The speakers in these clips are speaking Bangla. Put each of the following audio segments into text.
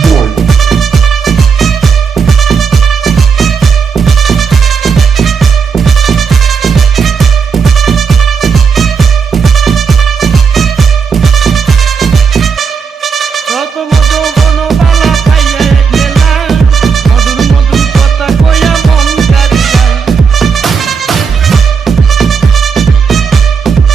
Boy.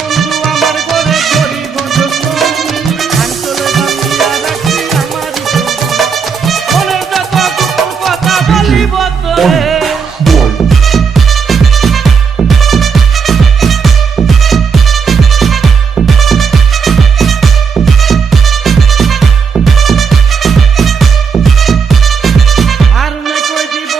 বন্ধু আমার ঘরে করিব